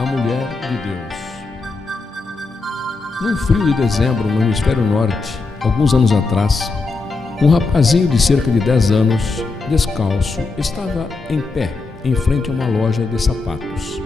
a mulher de Deus. Num frio de dezembro, no hemisfério norte, alguns anos atrás, um rapazinho de cerca de 10 anos, descalço, estava em pé em frente a uma loja de sapatos.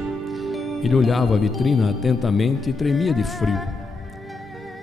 Ele olhava a vitrina atentamente e tremia de frio.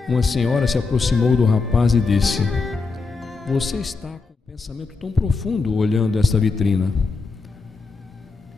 Uma senhora se aproximou do rapaz e disse: Você está com um pensamento tão profundo olhando esta vitrina.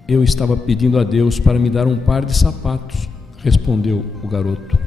Eu estava pedindo a Deus para me dar um par de sapatos, respondeu o garoto.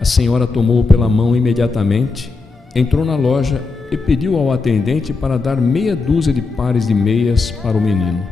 A senhora tomou pela mão imediatamente, entrou na loja e pediu ao atendente para dar meia dúzia de pares de meias para o menino.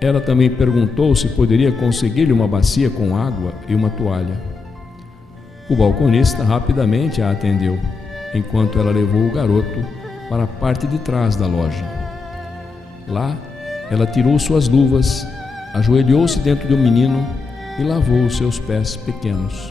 Ela também perguntou se poderia conseguir-lhe uma bacia com água e uma toalha. O balconista rapidamente a atendeu, enquanto ela levou o garoto para a parte de trás da loja. Lá, ela tirou suas luvas, ajoelhou-se dentro do menino e lavou os seus pés pequenos.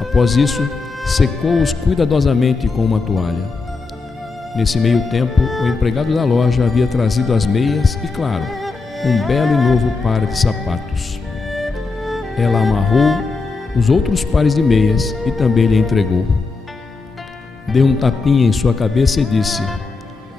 Após isso, secou-os cuidadosamente com uma toalha. Nesse meio tempo, o empregado da loja havia trazido as meias e, claro, um belo e novo par de sapatos. Ela amarrou os outros pares de meias e também lhe entregou. Deu um tapinha em sua cabeça e disse: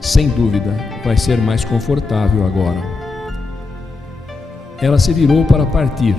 sem dúvida, vai ser mais confortável agora. Ela se virou para partir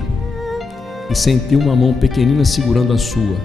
e sentiu uma mão pequenina segurando a sua.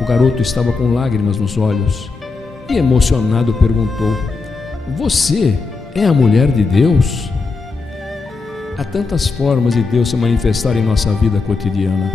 O garoto estava com lágrimas nos olhos e, emocionado, perguntou: Você é a mulher de Deus? Há tantas formas de Deus se manifestar em nossa vida cotidiana.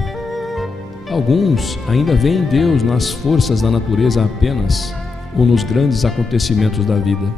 Alguns ainda veem Deus nas forças da natureza apenas ou nos grandes acontecimentos da vida.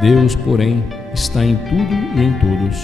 Deus, porém, está em tudo e em todos.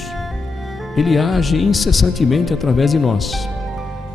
Ele age incessantemente através de nós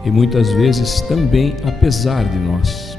e muitas vezes também apesar de nós.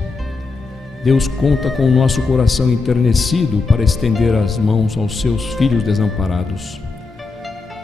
Deus conta com o nosso coração enternecido para estender as mãos aos seus filhos desamparados.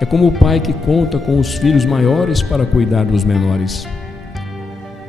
É como o pai que conta com os filhos maiores para cuidar dos menores.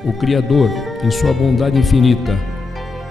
O Criador, em sua bondade infinita,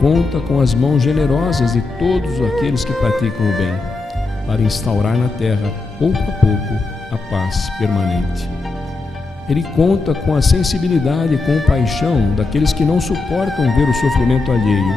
conta com as mãos generosas de todos aqueles que praticam o bem, para instaurar na terra, pouco a pouco, a paz permanente. Ele conta com a sensibilidade e compaixão daqueles que não suportam ver o sofrimento alheio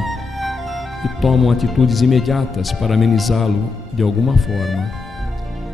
e tomam atitudes imediatas para amenizá-lo de alguma forma.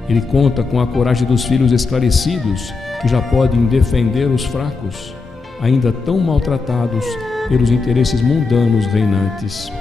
Ele conta com a coragem dos filhos esclarecidos que já podem defender os fracos, ainda tão maltratados pelos interesses mundanos reinantes.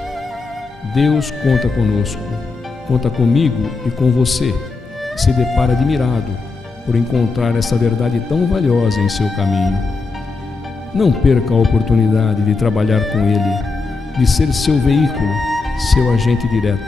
Deus conta conosco, conta comigo e com você, se depara admirado por encontrar essa verdade tão valiosa em seu caminho. Não perca a oportunidade de trabalhar com Ele, de ser seu veículo, seu agente direto.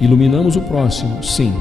Iluminamos o próximo, sim,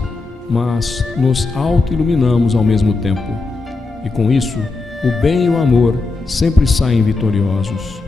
mas nos auto-iluminamos ao mesmo tempo. E com isso, o bem e o amor sempre saem vitoriosos.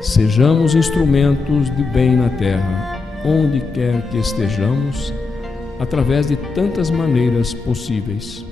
Sejamos instrumentos de bem na terra, onde quer que estejamos, através de tantas maneiras possíveis.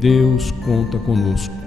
Deus conta conosco.